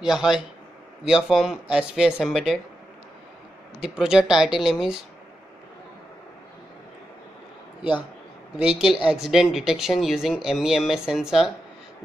Yeah, hi. We are from SVS Embedded. The project title name is yeah vehicle accident detection using MEMS sensor,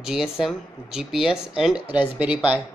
GSM, GPS, and Raspberry Pi.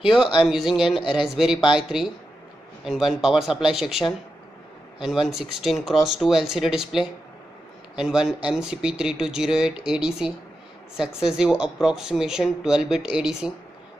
Here I am using an Raspberry Pi 3 and one power supply section and one 16 cross 2 LCD display and one MCP3208 ADC successive approximation 12 bit ADC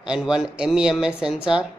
and one MEMS sensor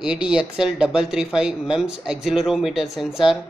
ADXL335 MEMS accelerometer sensor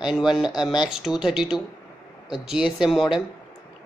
and one uh, MAX 232 a GSM modem.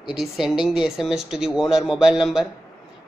It is sending the SMS to the owner mobile number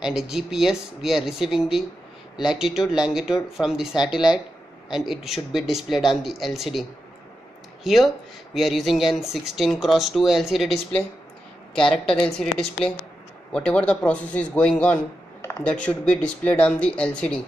and GPS we are receiving the latitude longitude from the satellite and it should be displayed on the LCD here we are using an 16 cross 2 LCD display character LCD display. Whatever the process is going on that should be displayed on the LCD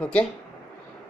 okay?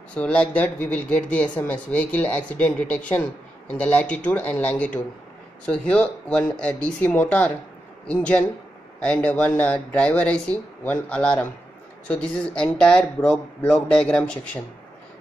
So like that we will get the SMS vehicle accident detection in the latitude and longitude. So here one uh, DC motor engine and one uh, driver IC one alarm. So this is entire block, block diagram section.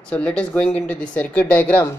So let us going into the circuit diagram.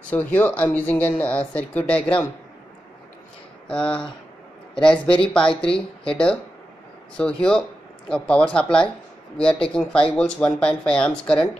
So here I'm using an uh, circuit diagram. Uh, Raspberry Pi 3 header. So here Uh, power supply. We are taking 5 volts 1.5 amps current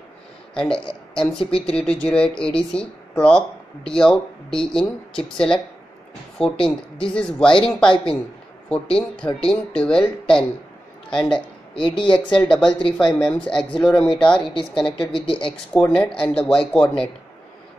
and MCP3208 ADC clock D out D in chip select 14th this is wiring pipe in 14 13 12 10 and ADXL 335 MEMS accelerometer it is connected with the X coordinate and the Y coordinate.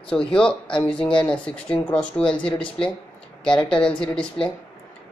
So here I am using an 16 cross 2 LCD display character LCD display.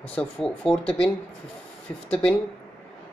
So fourth pin fifth pin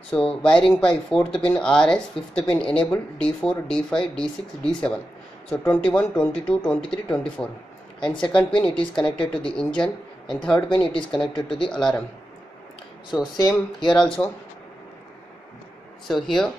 so wiring pi fourth pin RS fifth pin enable D4 D5 D6 D7 so 21 22 23 24 and second pin it is connected to the engine. And third pin it is connected to the alarm. So same here also. So here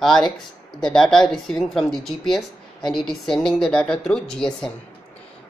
RX the data receiving from the GPS and it is sending the data through GSM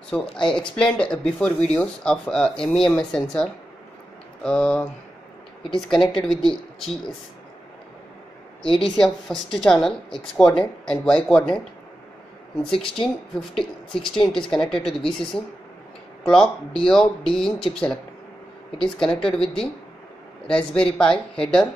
so I explained before videos of uh, MEMS sensor. Uh, it is connected with the GS ADC of first channel X coordinate and Y coordinate. In 16 50 16 it is connected to the VCC clock D out D in chip select. It is connected with the Raspberry Pi header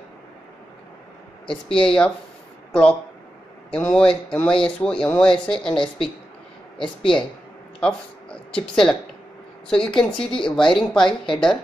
SPI of clock MOS, MISO, MOSI and SP, SPI of chip select. So you can see the wiring pi header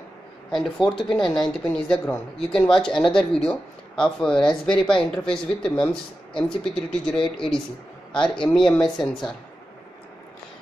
and fourth pin and ninth pin is the ground. You can watch another video of uh, Raspberry Pi interface with MEMS MCP3208 ADC or MEMS sensor.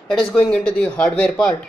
Let us going into the hardware part.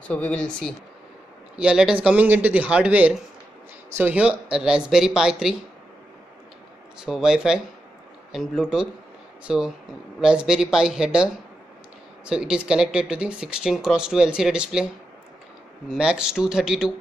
So we will see. Yeah let us coming into the hardware. So here Raspberry Pi 3 so Wi-Fi and Bluetooth. So Raspberry Pi header. So it is connected to the 16 cross 2 LCD display. Max 232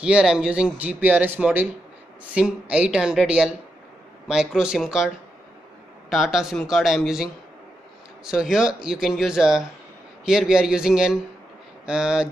here I am using GPRS module SIM 800L micro SIM card Tata SIM card I am using. So here you can use a uh, here we are using an uh,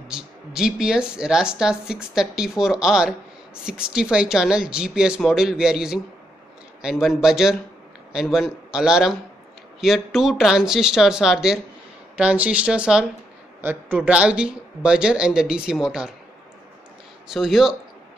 GPS Rasta 634R 65 channel GPS module we are using. And one buzzer and one alarm. Here two transistors are there. Transistors are uh, to drive the buzzer and the DC motor so here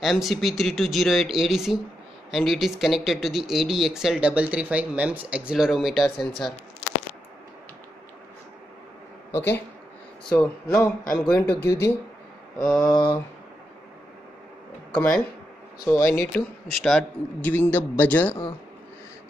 MCP3208 ADC and it is connected to the ADXL335 MEMS accelerometer sensor. Okay? So now I'm going to give the uh, command. So I need to start giving the buzzer. Uh,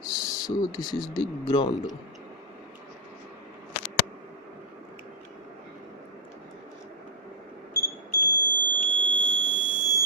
so this is the ground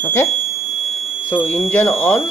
okay so engine on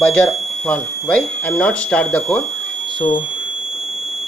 buzzer on why i'm not start the code so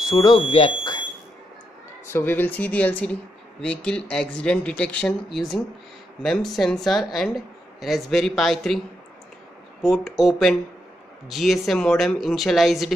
sudo vac so we will see the lcd vehicle accident detection using mems sensor and raspberry pi 3 port open gsm modem initialized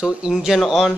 so engine on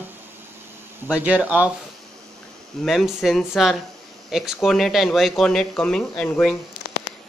buzzer off mems sensor x coordinate and y coordinate coming and going.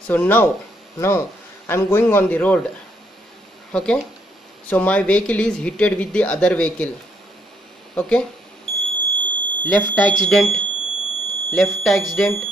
So now now i'm going on the road. Okay? So my vehicle is hitted with the other vehicle. Okay? Left accident. Left accident.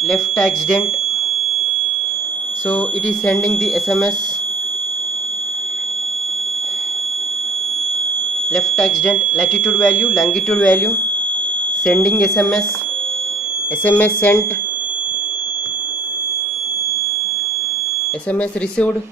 Left accident. So it is sending the sms left accident latitude value longitude value sending sms sms sent. Sms received.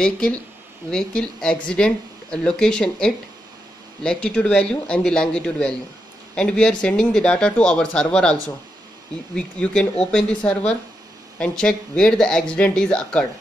Vehicle vehicle accident location at latitude value and the longitude value. And we are sending the data to our server also. You, we, you can open the server and check where the accident is occurred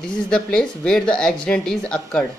this is the place where the accident is occurred.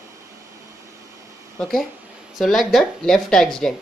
Okay? So like that left accident.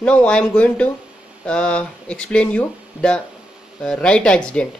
Now i am going to uh, explain you the uh, right accident.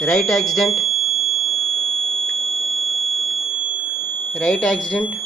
Right accident. Right accident.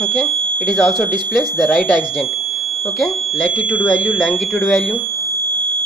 Okay? It is also displays the right accident. Okay? Latitude value longitude value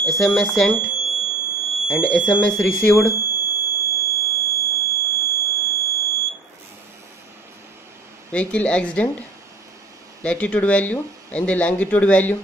sms sent and sms received. Vehicle accident latitude value and the longitude value.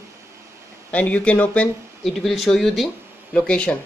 And you can open it will show you the location.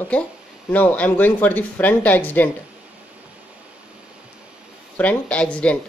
Okay? Now i'm going for the front accident. Front accident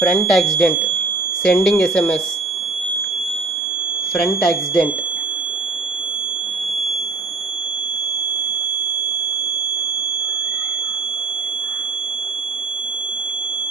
front accident sending SMS front accident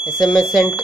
SMS sent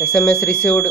SMS received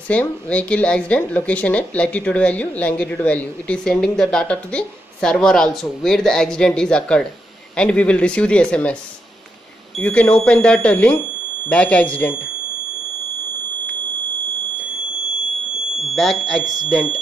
same vehicle accident location at latitude value longitude value it is sending the data to the server also where the accident is occurred and we will receive the sms you can open that uh, link back accident. Back accident.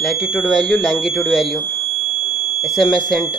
Latitude value longitude value. Sms sent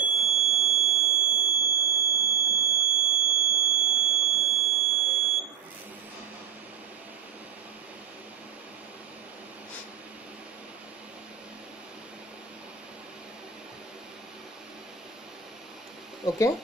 okay?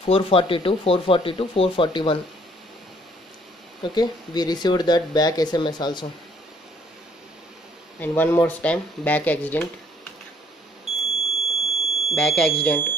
442 442 441 okay? We received that back sms also. And one more time back accident. Back accident.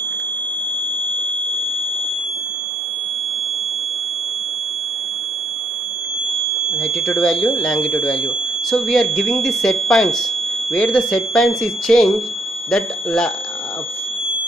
Latitude value longitude value. So we are giving the set points. Where the set points is changed that uh,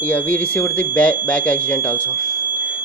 yeah we received the back, back accident also.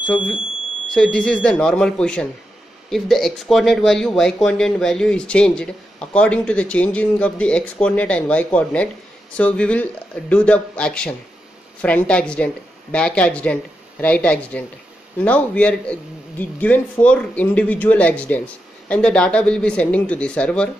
So we, so this is the normal position. If the x coordinate value y coordinate value is changed according to the changing of the x coordinate and y coordinate so we will do the action. Front accident back accident right accident. Now we are uh, given four individual accidents and the data will be sending to the server.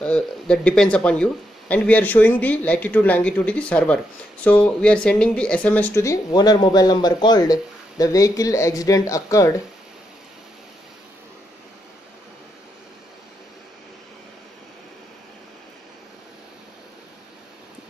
Uh, that depends upon you and we are showing the latitude longitude to the server. So we are sending the sms to the owner mobile number called the vehicle accident occurred.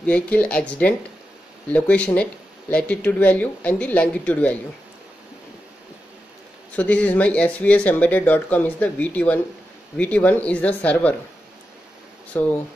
Vehicle accident location at latitude value and the longitude value. So this is my svsembedded.com is the vt1 vt1 is the server. So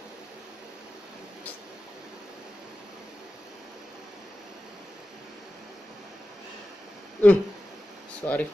sorry.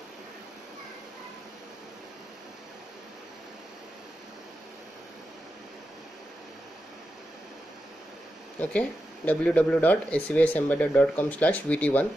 Okay. www.svsembedded.com slash vt1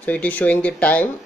so it is showing the time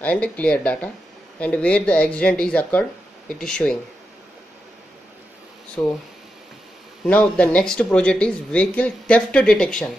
and clear data and where the accident is occurred it is showing. So now the next project is vehicle theft detection.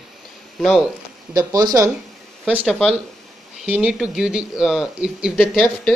Now the person first of all he need to give the uh, if, if the theft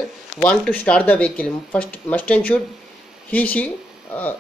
want to start the vehicle first must and should he she uh,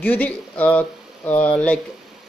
give the uh, uh, like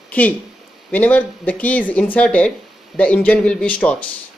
key. Whenever the key is inserted the engine will be starts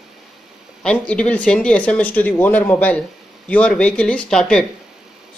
and it will send the sms to the owner mobile your vehicle is started.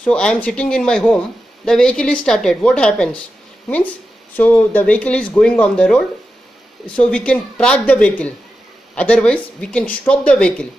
So i am sitting in my home the vehicle is started. What happens? Means so the vehicle is going on the road so we can track the vehicle otherwise we can stop the vehicle.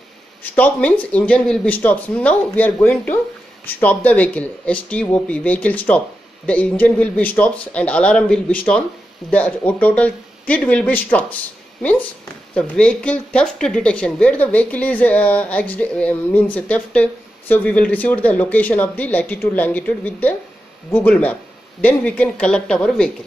Stop means engine will be stopped. Now we are going to stop the vehicle. Stop vehicle stop. The engine will be stops and alarm will be shown the total kit will be struck. Means the vehicle theft detection. Where the vehicle is uh, uh, means theft so we will receive the location of the latitude longitude with the google map. Then we can collect our vehicle.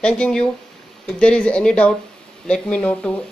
Thanking you. If there is any doubt let me know to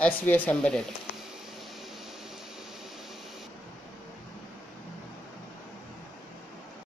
svs embedded